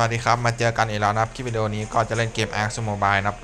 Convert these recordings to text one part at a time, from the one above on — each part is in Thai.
วัสดีครับ มาเจอกันอีกแล้วนะครับคลิปวิดีโอนี้ก็จะเล่นเกม Ark Mobile นะครับ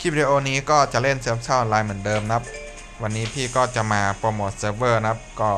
คลิปวิดีโอนี้ก็จะเล่นเซิร์ฟเช่าออนไลน์เหมือนเดิมนะครับวันนี้พี่ก็จะมาโปรโมทเซิร์ฟเวอร์นะครับก็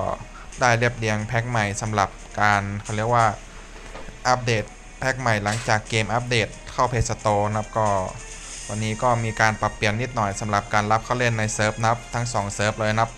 ได้เรียบเรียงแพ็คใหม่สำหรับการเขาเรียกว่าอัปเดตแพ็คใหม่หลังจากเกมอัปเดตเข้าเพจสโตร์นะครับก็วันนี้ก็มีการปรับเปลี่ยนนิดหน่อยสำหรับการรับเข้าเล่นในเซิร์ฟนะครับทั้งสองเซิร์ฟเลยนะครับ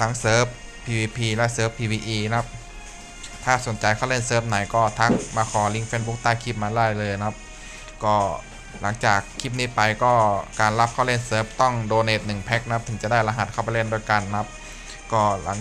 ทั้งเซิร์ฟ PVP และเซิร์ฟ PVE นะครับ ถ้าสนใจเข้าเล่นเซิร์ฟไหนก็ทักมาขอลิงก์ Facebook ใต้คลิปมาได้เลยนะครับ ก็หลังจากคลิปนี้ไปก็การรับเข้าเล่นเซิร์ฟต้องโดเนท1แพ็คนะครับ ถึงจะได้รหัสเข้าไปเล่นด้วยกันนะครับ ก็หลัง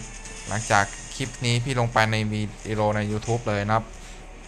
หลังจากคลิปนี้พี่ลงไปในวีดีโอใน YouTube เลยนะครับ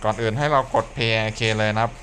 ก่อนอื่นให้เรากด PAK เลยนะครับ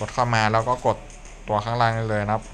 กดเข้ามาแล้วก็กดตัวข้างล่างเลยนะครับ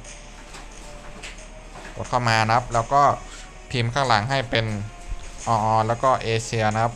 กดเข้ามานะครับ แล้วก็พิมพ์ข้างหลังให้เป็น ออแล้วก็เอเชียนะครับ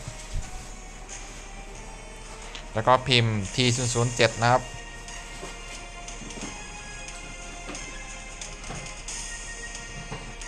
แล้วก็พิมพ์ T 0 0 7นะครับ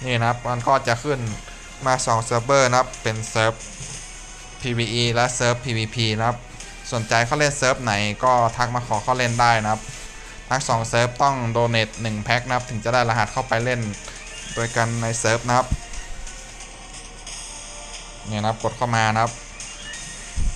นี่นะครับ มันก็จะขึ้นมา2เซิร์ฟเวอร์นะครับ เป็นเซิร์ฟ PVE และเซิร์ฟ PVP นะครับ สนใจเข้าเล่นเซิร์ฟไหนก็ทักมาขอเข้าเล่นได้นะครับ ทั้ง2เซิร์ฟต้องโดเนท1แพ็คนะครับ ถึงจะได้รหัสเข้าไปเล่นโดยกันในเซิร์ฟนะครับ เนี่ยนะครับกดเข้ามานะครับ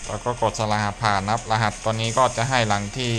แล้วก็กดสรหัสผ่านนะครับ รหัสตัวนี้ก็จะให้หลังที่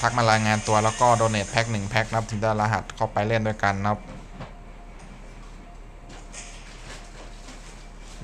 ทักมารายงานตัวแล้วก็โดเนทแพ็คหนึ่งแพ็คนะครับ ถึงได้รหัสเข้าไปเล่นด้วยกันนะครับ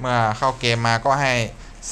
เมื่อเข้าเกมมาก็ให้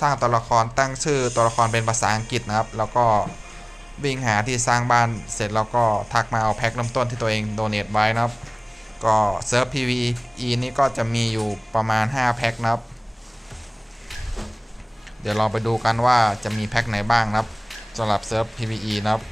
สร้างตัวละครตั้งชื่อตัวละครเป็นภาษาอังกฤษนะครับ แล้วก็วิ่งหาที่สร้างบ้านเสร็จแล้วก็ทักมาเอาแพ็คเริ่มต้นที่ตัวเองโดเนทไว้นะครับ ก็เซิร์ฟ PVE นี่ก็จะมีอยู่ประมาณ 5 แพ็คนะครับ เดี๋ยวเราไปดูกันว่าจะมีแพ็คไหนบ้างนะครับสำหรับเซิร์ฟ PVE นะครับ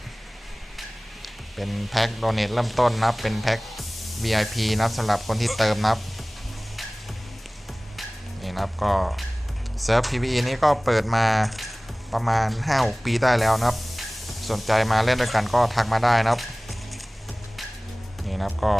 เป็นแพ็คโดเนทเริ่มต้นนะครับ เป็นแพ็ค VIP นะครับสำหรับคนที่เติมนะครับนี่นะครับก็เซิร์ฟ PVE นี้ก็เปิดมาประมาณ 5-6 ปีได้แล้วนะครับ สนใจมาเล่นด้วยกันก็ทักมาได้นะครับ นี่นะครับก็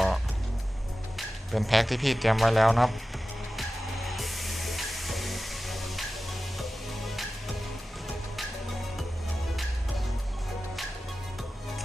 เป็นแพ็คที่พี่เตรียมไว้แล้วนะครับ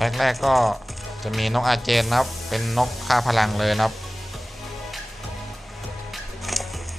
พ็คแรกก็จะมีนกอาเจนนะครับ เป็นนกค่าพลังเลยนะครับ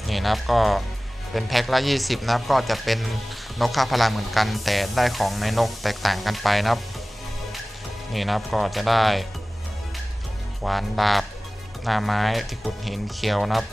นี่นะครับก็เป็นแพ็คละ 20 นะครับ ก็จะเป็นนกค่าพลังเหมือนกัน แต่ได้ของในนกแตกต่างกันไปนะครับ นี่นะครับก็จะได้ขวานดาบหน้าไม้ที่ขุดหินเขียวนะครับ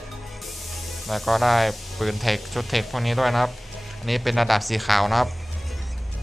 แล้วก็ได้ปืนเทคชุดเทคพวกนี้ด้วยนะครับ อันนี้เป็นระดับสีขาวนะครับ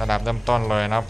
ระดับเริ่มต้นเลยนะครับ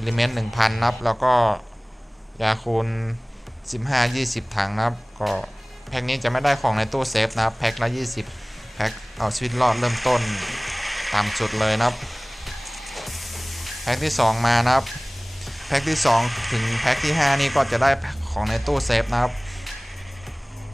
อิเลเมนต์1,000นับ แล้วก็ยาคูณ15 20ถังนะครับ ก็แพ็คนี้จะไม่ได้ของในตู้เซฟนะครับ แพ็คละ20แพ็คเอาชีวิตรอดเริ่มต้นต่ำสุดเลยนะครับ แพ็คที่2มานะครับ แพ็คที่2ถึงแพ็คที่5นี่ก็จะได้ของในตู้เซฟนะครับ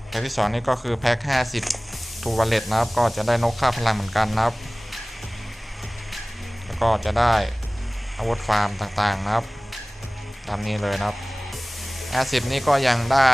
แพ็คที่2นี่ก็คือแพ็ค50ทูวอลเล็ตนะครับ ก็จะได้นกค่าพลังเหมือนกันนะครับ แล้วก็จะได้ อาวุธฟาร์มต่างๆนะครับ ตามนี้เลยนะครับ50นี่ก็ยังได้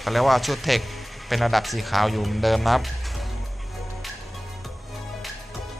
เขาเรียกว่าชุดเทคเป็นระดับสีขาวอยู่เหมือนเดิมนะครับ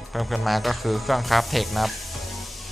เพิ่มขึ้นมาก็คือเครื่องคราฟเทคนะครับ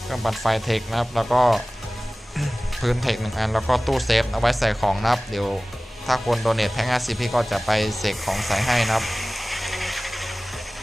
เครื่องปั่นไฟเทคนะครับ แล้วก็พื้นเทคหนึ่งอัน แล้วก็ตู้เซฟเอาไว้ใส่ของนะครับ เดี๋ยวถ้าคนโดเนทแพ็ค50พี่ก็จะไปเสกของใส่ให้นะครับ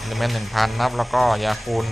เลเมนหนึ่งพันนับ แล้วก็ยาคูณ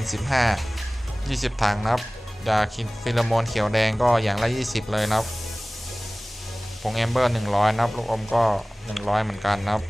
15 20ถังนะครับ ยาคินฟิโลโมนเขียวแดงก็อย่างละ 20 เลยนะครับผงแอมเบอร์ 100 นะครับ ลูกอมก็ 100 เหมือนกันนะครับ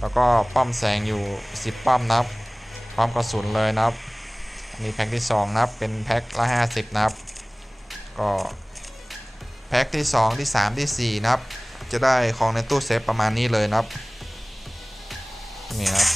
แล้วก็ป้อมแสงอยู่ 10 ป้อมนะครับพร้อมกระสุนเลยนะครับมีแพ็คที่ 2 นะครับ เป็นแพ็คละ 50 นะครับ ก็แพ็คที่ 2 ที่ 3 ที่ 4 นะครับ จะได้ของในตู้เซฟประมาณนี้เลยนะครับ นี่นะครับ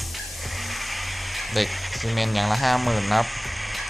เด็กซีเมนต์อย่างละ 50,000 นะครับ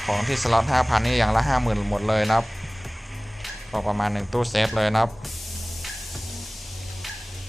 ของที่สล็อต5,000 นี่อย่างละ 50,000 หมดเลยนะครับก็ประมาณ 1 ตู้เซฟเลยนะครับ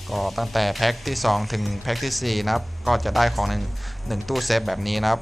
ก็ตั้งแต่แพ็คที่ 2 ถึงแพ็คที่ 4 นะครับ ก็จะได้ของ1 1ตู้เซฟแบบนี้นะครับ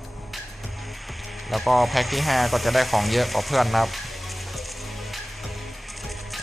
แล้วก็แพ็คที่ 5 ก็จะได้ของเยอะกว่าเพื่อนนะครับ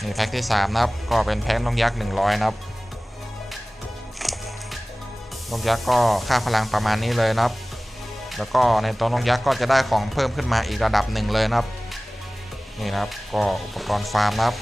นี่แพ็คที่ 3 นะครับ ก็เป็นแพ็คนกยักษ์100 นะครับนกยักษ์ก็ค่าพลังประมาณนี้เลยนะครับ แล้วก็ในตัวนกยักษ์ก็จะได้ของเพิ่มขึ้นมาอีกระดับหนึ่งเลยนะครับ นี่นะครับก็อุปกรณ์ฟาร์มนะครับ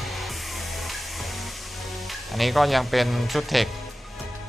อันนี้ก็ยังเป็นชุดเทค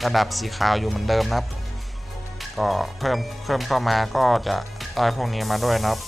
ระดับสีขาวอยู่เหมือนเดิมนะครับ ก็เพิ่มเพิ่มเข้ามาก็จะได้พวกนี้มาด้วยนะครับ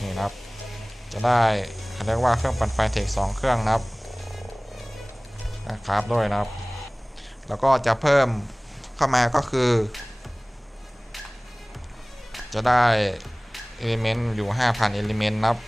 นี่นะครับ จะได้เขาเรียกว่าเครื่องปั่นไฟเทคสองเครื่องนะครับนะครับด้วยนะครับ แล้วก็จะเพิ่มเข้ามาก็คือ จะได้เอลิเมนต์อยู่ 5,000เอลิเมนต์นะครับ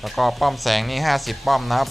แล้วก็ป้อมแสงนี่ 50 ป้อมนะครับ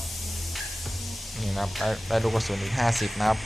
นี่นะครับได้ได้ลูกกระสุนอีก 50 นะครับ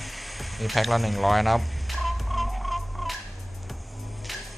มีแพ็คละ 100 นะครับ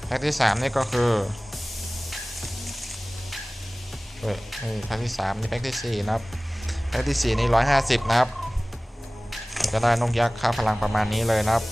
แพ็คที่ 3 นี่ก็คือเฮ้ยนี่แพ็คที่ 3 นี่แพ็คที่ 4 นะครับ แพ็คที่ 4 นี่ 150 นะครับ จะได้นกยักษ์ค่าพลังประมาณนี้เลยนะครับ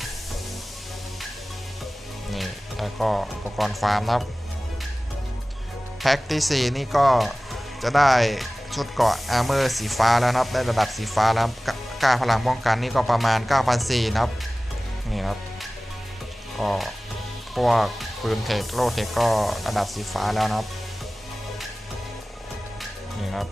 ก็อุปกรณ์ฟาร์มนะครับแพ็คที่ 4 นี่ก็จะได้ชุดเกราะอาร์เมอร์สีฟ้าแล้วนะครับ ได้ระดับสีฟ้าแล้วกล้าพลังป้องกันนี่ก็ประมาณ 9,400นะครับ นี่ครับ ก็พวกปืนเทคโลเทคก็ระดับสีฟ้าแล้วนะครับ นี่ครับ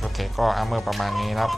ตัวเทคก็อาร์เมอร์ประมาณนี้นะครับ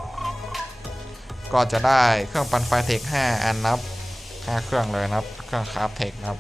ก็จะได้เครื่องปั่นไฟเทค 5 อันนะครับ 5 เครื่องเลยนะครับ เครื่องคราฟเทคนะครับ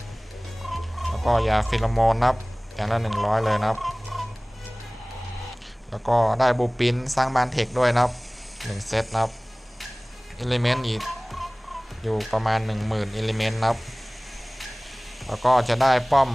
ก็ยาฟิโลโมนนะครับอย่างละ100 เลยนะครับ แล้วก็ได้บูปินสร้างบ้านเทคด้วยนะครับ1เซตนะครับอิเลเมนต์อีกอยู่ประมาณ 10,000อิเลเมนต์นะครับ แล้วก็จะได้ป้อม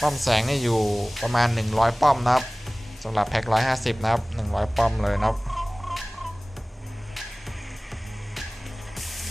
ป้อมแสงนี่อยู่ประมาณ 100 ป้อมนะครับสำหรับแพ็ค150 นะครับ 100 ป้อมเลยนะครับ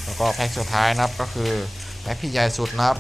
แล้วก็แพ็คสุดท้ายนะครับก็คือแพ็คที่ใหญ่สุดนะครับ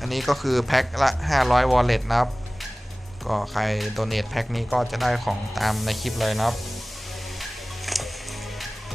อันนี้ก็คือแพ็คละ 500วอลเล็ตนะครับ ก็ใครโดเนทแพ็คนี้ก็จะได้ของตามในคลิปเลยนะครับ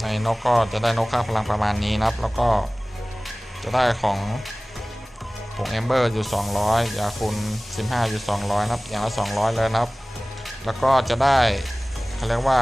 ในนกก็จะได้นกค่าพลังประมาณนี้นะครับ แล้วก็จะได้ของผงแอมเบอร์อยู่ 200 ยาคุณ 15 อยู่ 200 นะครับ อย่างละ 200 เลยนะครับ แล้วก็จะได้เขาเรียกว่า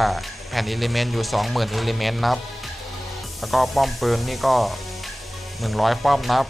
แผ่นอิเลเมนต์อยู่ 20,000อิเลเมนต์นะครับ แล้วก็ป้อมปืนนี่ก็ 100 ป้อมนะครับ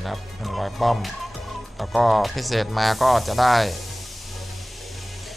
นี่นะครับ100 ป้อม แล้วก็พิเศษมาก็จะได้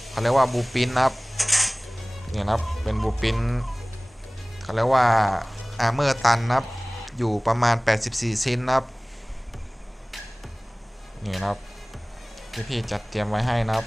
เขาเรียกว่าบูปินนะครับนี่นะครับเป็นบูปินเขาเรียกว่าอาร์เมอร์ตันนะครับอยู่ประมาณ 84 ชิ้นนะครับนี่นะครับที่พี่จัดเตรียมไว้ให้นะครับ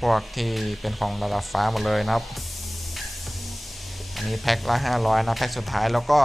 พวกที่เป็นของระดับฟ้าหมดเลยนะครับ อันนี้แพ็คละ 500 นะ แพ็คสุดท้ายแล้วก็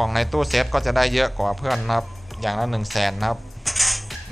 ของในตู้เซฟก็จะได้เยอะกว่าเพื่อนนะครับ อย่างละ1 0 0 0 0แสนนะครับ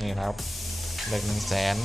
นี่นะครับเหล็ก1 0 0 0 0แสน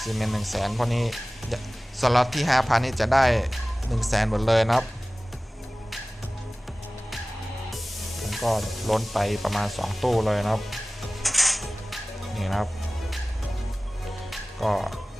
ซีเมนต์1 0 0 0 0แสนพวกนี้สล็อตที่5,000นี่จะได้1 0 0 0 0แสนหมดเลยนะครับมันก็ล้นไปประมาณ 2 ตู้เลยนะครับ นี่นะครับ ก็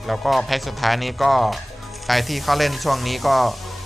แล้วก็แพ็คสุดท้ายนี้ก็ใครที่เข้าเล่นช่วงนี้ก็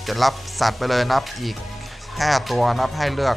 จะรับสัตว์ไปเลยนับอีก 5 ตัวนับให้เลือก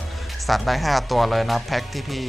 สัตว์ได้ 5 ตัวเลยนะแพ็คที่พี่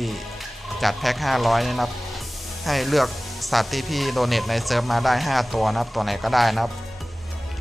จัดแพ็ค500เนี่ยนับให้เลือกสัตว์ที่พี่โดเนทในเซิร์ฟมาได้ 5 ตัวนับ ตัวไหนก็ได้นับ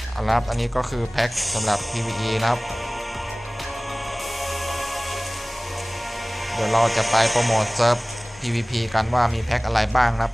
เอาละครับอันนี้ก็คือแพ็คสำหรับ PVE นะครับ เดี๋ยวเราจะไปโปรโมทเซิร์ฟ PVP กันว่ามีแพ็คอะไรบ้างนะครับ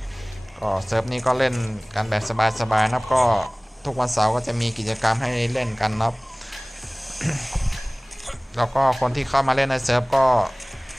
ก็เซิร์ฟนี้ก็เล่นกันแบบสบายๆนะครับ ก็ทุกวันเสาร์ก็จะมีกิจกรรมให้เล่นกันนะครับ แล้วก็คนที่เข้ามาเล่นในเซิร์ฟก็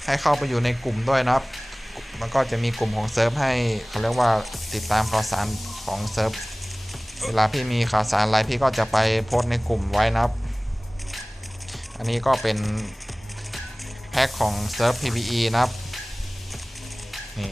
ให้เข้าไปอยู่ในกลุ่มด้วยนะครับ มันก็จะมีกลุ่มของเซิร์ฟให้เขาเรียกว่าติดตามข่าวสารของเซิร์ฟ เวลาพี่มีข่าวสารอะไรพี่ก็จะไปโพสในกลุ่มไว้นะครับ อันนี้ก็เป็นแพ็คของเซิร์ฟ PVE นะครับ นี่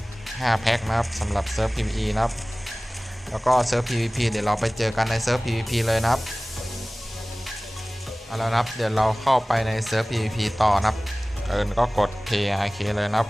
5แพ็คนะครับสำหรับเซิร์ฟ PVE นะครับ แล้วก็เซิร์ฟ PVP เดี๋ยวเราไปเจอกันในเซิร์ฟ PVP เลยนะครับ เอาแล้วนะครับ เดี๋ยวเราเข้าไปในเซิร์ฟ PVP ต่อนะครับเอินก็กด KRK เลยนะครับ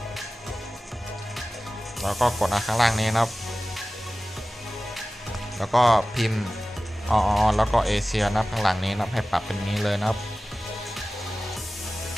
แล้วก็กดข้างล่างนี้นะครับ แล้วก็พิมพ์ออแล้วก็เอเชียนะครับข้างหลังนี้นะครับให้ปรับเป็นนี้เลยนะครับ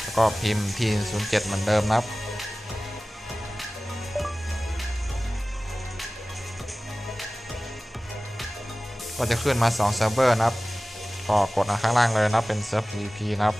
แล้วก็พิมพ์ P07 เหมือนเดิมนะครับก็จะขึ้นมา2เซิร์ฟเวอร์นะครับ ก็กดข้างล่างเลยนะเป็นเซิร์ฟ PVP นะครับ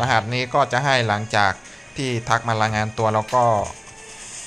รหัสนี้ก็จะให้หลังจากที่ทักมารายงานตัวแล้วก็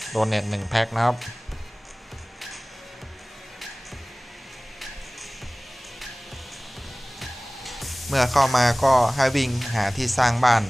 โดเนทหนึ่งแพ็คนะครับเมื่อเข้ามาก็ให้วิ่งหาที่สร้างบ้าน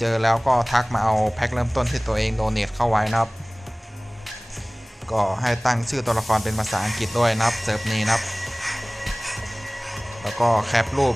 เจอแล้วก็ทักมาเอาแพ็คเริ่มต้นที่ตัวเองโดเนทเข้าไว้นะครับ ก็ให้ตั้งชื่อตัวละครเป็นภาษาอังกฤษด้วยนะครับเซิร์ฟนี้นะครับ แล้วก็แคปรูป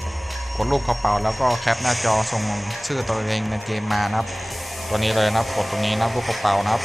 กดรูปกระเป๋าแล้วก็แคปหน้าจอส่งชื่อตัวเองในเกมมานะครับ ตัวนี้เลยนะครับกดตรงนี้นะรูปกระเป๋านะครับ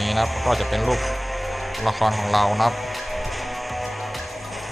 นี้นะครับก็จะเป็นรูปละครของเรานะครับ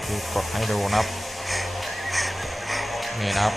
ดูกดให้ดูนะครับ นี่นะครับ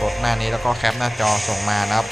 กดหน้านี้แล้วก็แคปหน้าจอส่งมานะครับ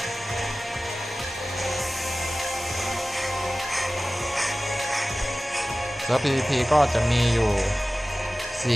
เซิร์ฟ PVP ก็จะมีอยู่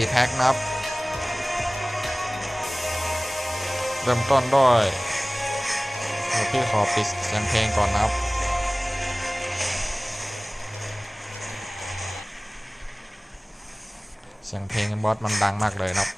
4 แพ็คนะครับ เริ่มต้นด้วยเดี๋ยวพี่ขอปิดเสียงเพลงก่อนนะครับ เสียงเพลงบอสมันดังมากเลยนะครับ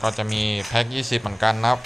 ก็จะมีแพ็ค 20 เหมือนกันนะครับ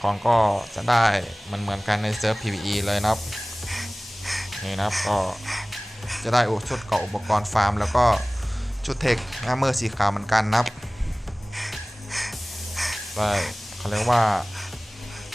ของก็จะได้มือนเหมือนกันในเซิร์ฟ PVE เลยนะครับ นี่นะครับก็ จะได้อุชุดเกาะอุปกรณ์ฟาร์ม แล้วก็ชุดเทคหน้าเมอร์สีขาวเหมือนกันนะครับได้เขาเรียกว่า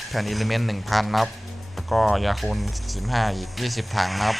แผ่นอิเลเมนต์1,000นนะครับ แล้วก็ยาคูณ15อีก20ถังนะครับ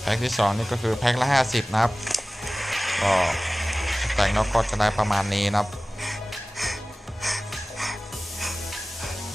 แพ็คที่2นี่ก็คือแพ็คละ50นะครับ ก็แต่งแล้วก็จะได้ประมาณนี้นะครับ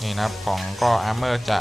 นี่นะครับของก็อาร์เมอร์จะ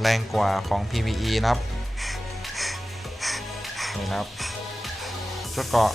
แรงกว่าของ PVE นะครับ นี่นะครับ ชุดเกราะ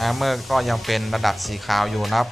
อาร์เมอร์ก็ยังเป็นระดับสีขาวอยู่นะครับ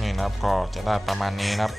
นี่นะครับก็จะได้ประมาณนี้นะครับ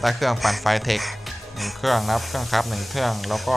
ได้เครื่องปั่นไฟเทคหนึ่งเครื่องนะครับ เครื่องครับหนึ่งเครื่อง แล้วก็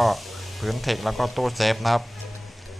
พื้นเทคแล้วก็ตู้เซฟนะครับ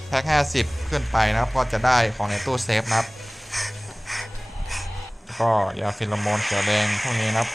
แพ็ค50 ขึ้นไปนะครับ ก็จะได้ของในตู้เซฟนะครับ ก็ยาฟิลโมนเขียวแดงพวกนี้นะครับ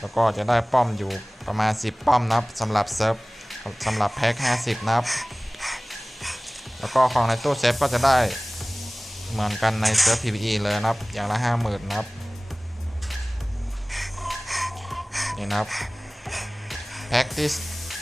แล้วก็จะได้ป้อมอยู่ประมาณ 10 ป้อมนะครับสำหรับเซิร์ฟสำหรับแพ็ค50 นะครับ แล้วก็ของในตู้เซฟก็จะได้เหมือนกันในเซิร์ฟ PVE เลยนะครับ อย่างละ50,000นะครับ นี่นะครับ แพ็คที่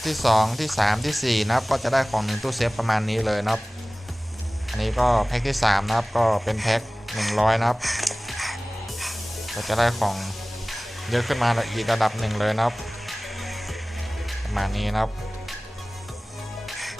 ที่2ที่ 3 ที่ 4 นะครับ ก็จะได้ของหนึ่งตู้เซฟประมาณนี้เลยนะครับ อันนี้ก็แพ็คที่ 3 นะครับ ก็เป็นแพ็ค100 นะครับ ก็จะได้ของ เยอะขึ้นมาอีกระดับหนึ่งเลยนะครับประมาณนี้นะครับ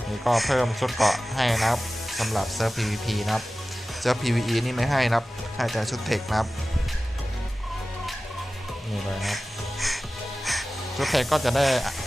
นี่ก็เพิ่มชุดเกราะให้นะครับสำหรับเซิร์ฟ PVP นะครับเซิร์ฟ PVE นี่ไม่ให้นะครับให้แต่ชุดเทคนะครับนี่เลยนะครับชุดเทคก็จะได้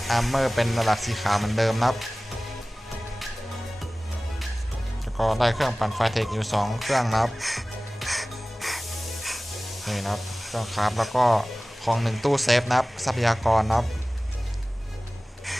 อาร์เมอร์เป็นระดับสีขาวเหมือนเดิมนะครับแล้วก็ได้เครื่องปั่นไฟเทคอยู่ 2 เครื่องนะครับนี่นะครับเครื่องคราฟแล้วก็ ของหนึ่งตู้เซฟนะครับทรัพยากรนะครับ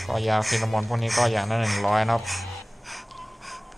ก็ยาฟิโลโมนพวกนี้ก็อย่างละหนึ่งร้อยนะครับ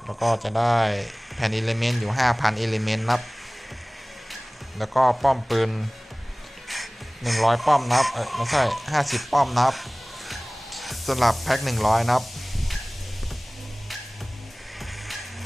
แล้วก็จะได้แผ่นอิเลเมนต์อยู่5,000อิเลเมนต์นะครับ แล้วก็ป้อมปืน100ป้อมนะครับเออไม่ใช่50ป้อมนะครับสำหรับแพ็ค100นะครับ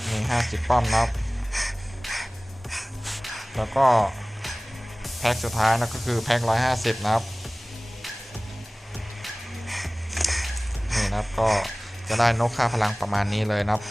นี่50ป้อมนะครับ แล้วก็ พ็คสุดท้ายนะก็คือแพ็ค150นะครับ นี่นะครับก็จะได้นกค่าพลังประมาณนี้เลยนะครับ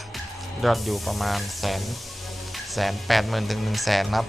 เลือดอยู่ประมาณแสนแสนแปดหมื่นถึงหนึ่งแสนนะครับ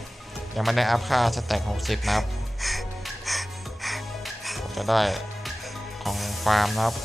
ยังไม่ได้อัพค่าสแต็กหกสิบนะครับจะได้ของฟาร์มนะครับ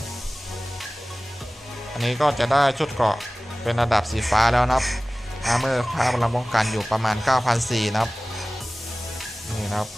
อันนี้ก็จะได้ชุดเกราะเป็นระดับสีฟ้าแล้วนะครับอาร์เมอร์ค่าพลังป้องกันอยู่ประมาณ 9,400นะครับ นี่นะครับ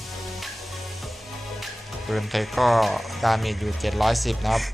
ปืนเทคก็ดาเมจอยู่ 710 นะครับ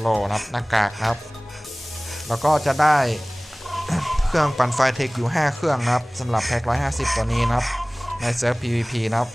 โลนะครับหน้ากากนะครับ แล้วก็จะได้เครื่องปั่นไฟเทคอยู่ 5 เครื่องนะครับสำหรับแพ็ค150 ตัวนี้นะครับ ในเซิร์ฟ PVP นะครับ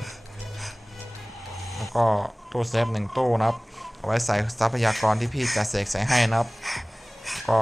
แล้วก็ตู้เซฟหนึ่งตู้นะครับเอาไว้ใส่ทรัพยากรที่พี่จะเสกใส่ให้นะครับ ก็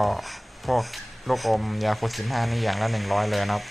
พวกลูกอมยาคู15 นี่อย่างละ 100 เลยนะครับ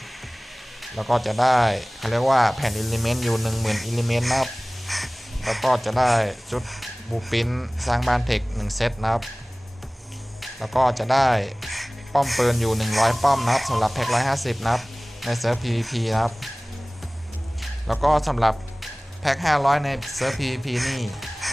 แล้วก็จะได้เขาเรียกว่าแผ่นอิเลเมนต์อยู่10,000อิเลเมนต์นะครับ แล้วก็จะได้ชุดบูปินสร้างบ้านเทค1เซตนะครับ แล้วก็จะได้ป้อมปืนอยู่ 100 ป้อมนะครับสำหรับแพ็ค150 นะครับ ในเซิร์ฟ PVP นะครับ แล้วก็สำหรับแพ็ค500 ในเซิร์ฟ PVP นี่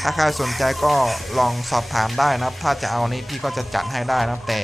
ถ้าใครสนใจก็ลองสอบถามได้นะครับ ถ้าจะเอานี่พี่ก็จะจัดให้ได้นะครับแต่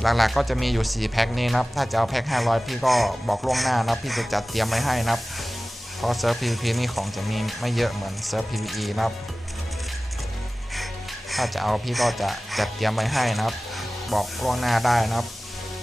หลักๆก็จะมีอยู่ 4 แพ็คนี้นะครับ ถ้าจะเอาแพ็ค500 พี่ก็บอกล่วงหน้านะครับพี่จะจัดเตรียมไว้ให้นะครับ เพราะเซิร์ฟ PVP นี่ของจะมีไม่เยอะเหมือนเซิร์ฟ PVE นะครับ ถ้าจะเอาพี่ก็จะจัดเตรียมไว้ให้นะครับ บอกล่วงหน้าได้นะครับ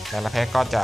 แต่ละแพ็คก็จะ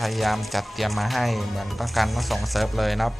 พยายามจัดเตรียมมาให้เหมือนต้องการทั้งสองเซิร์ฟเลยนะครับ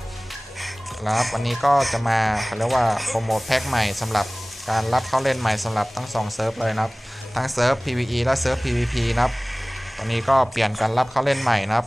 แล้ววันนี้ก็จะมาเขาเรียกว่าโปรโมทแพ็คใหม่สำหรับการรับเข้าเล่นใหม่สำหรับทั้งสองเซิร์ฟเลยนะครับ ทั้งเซิร์ฟ PVE และเซิร์ฟ PVP นะครับ นนี้ก็เปลี่ยนการรับเข้าเล่นใหม่นะครับ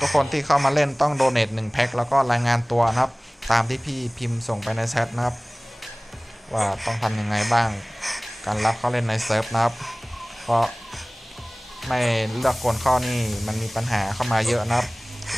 ทุกคนที่เข้ามาเล่นต้องโดเนท1แพ็คแล้วก็รายงานตัวนะครับ ตามที่พี่พิมพ์ส่งไปในแชทนะครับ ว่าต้องทำยังไงบ้าง การรับเข้าเล่นในเซิร์ฟนะครับ เพราะไม่เลือกคนข้านี่มันมีปัญหาเข้ามาเยอะนะครับ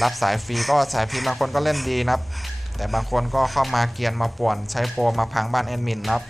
รับสายฟรีก็สายฟรีบางคนก็เล่นดีนะครับ แต่บางคนก็เข้ามาเกียนมาป่วนใช้โปรมาพังบ้านแอดมินนะครับ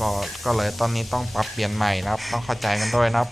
ก็ก็เลยตอนนี้ต้องปรับเปลี่ยนใหม่นะครับ ต้องเข้าใจกันด้วยนะครับ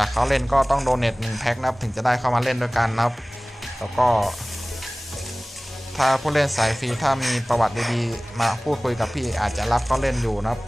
จากเขาเล่นก็ต้องโดเนทหนึ่งแพ็คนะครับถึงจะได้เข้ามาเล่นด้วยกันนะครับ แล้วก็ ถ้าผู้เล่นสายฟรีถ้ามีประวัติดีๆมาพูดคุยกับพี่อาจจะรับเขาเล่นอยู่นะครับ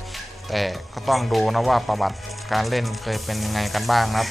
แต่ก็ต้องดูนะว่าประวัติการเล่นเคยเป็นไงกันบ้างนะครับ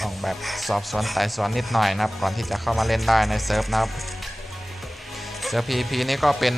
ต้องแบบสอบสวนไต่สวนนิดหน่อยนะครับ ก่อนที่จะเข้ามาเล่นได้ในเซิร์ฟนะครับเซิร์ฟ PVP นี่ก็เป็น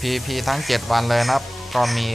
PVP ทั้ง 7 วันเลยนะครับ ก็มี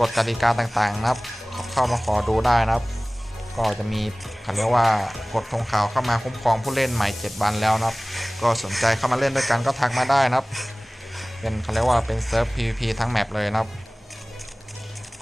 กฎกติกาต่างๆนะครับ เข้ามาขอดูได้นะครับ ก็จะมีเขาเรียกว่ากฎทงขาวเข้ามาคุ้มครองผู้เล่นใหม่ 7 วันแล้วนะครับ ก็สนใจเข้ามาเล่นด้วยกันก็ทักมาได้นะครับ เป็นเขาเรียกว่าเป็นเซิร์ฟ PVP ทั้งแมปเลยนะครับ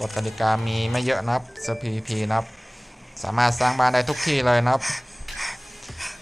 กฎกติกามีไม่เยอะนะครับเซิร์ฟ PVP นะครับ สามารถสร้างบ้านได้ทุกที่เลยนะครับ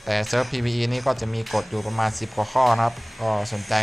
แต่เซิร์ฟ PVE นี่ก็จะมีกฎอยู่ประมาณ 10 กว่าข้อนะครับ ก็สนใจ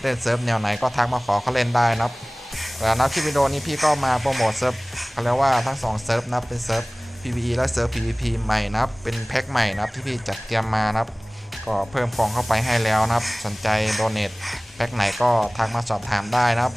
เล่นเซิร์ฟแนวไหนก็ทักมาขอเขาเล่นได้นะครับแล้วนับคลิปวิดีโอนี้พี่ก็มาโปรโมทเซิร์ฟเขาเรียกว่าทั้งสองเซิร์ฟนะเป็นเซิร์ฟ PVE และเซิร์ฟ PVP ใหม่นะครับ เป็นแพ็คใหม่นะครับที่พี่จัดเตรียมมานะครับ ก็เพิ่มของเข้าไปให้แล้วนะครับ สนใจโดเนทแพ็คไหนก็ทักมาสอบถามได้นะครับ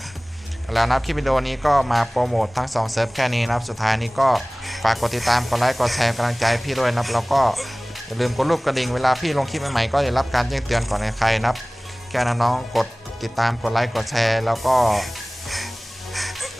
แล้วนะครับคลิปวิดีโอนี้ก็มาโปรโมททั้ง2เซิร์ฟแค่นี้นะครับ สุดท้ายนี้ก็ฝากกดติดตาม กดไลค์ กดแชร์กำลังใจพี่ด้วยนะครับ แล้วก็อย่าลืมกดรูปกระดิ่งเวลาพี่ลงคลิปใหม่ๆก็จะรับการแจ้งเตือนก่อนใครนะครับ แค่น้องกดติดตาม กดไลค์ กดแชร์ แล้วก็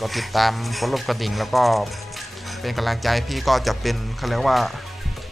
กดติดตาม กดรูปกระดิ่งแล้วก็ เป็นกำลังใจพี่ก็จะเป็นเขาเรียกว่า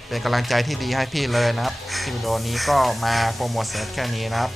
เป็นกำลังใจที่ดีให้พี่เลยนะครับคลิปวิดีโอนี้ก็มาโปรโมทเซิร์ฟแค่นี้นะครับ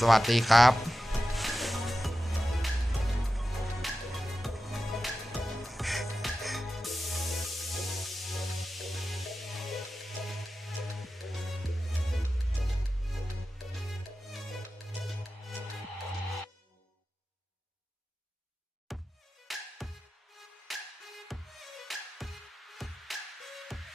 สวัสดีครับ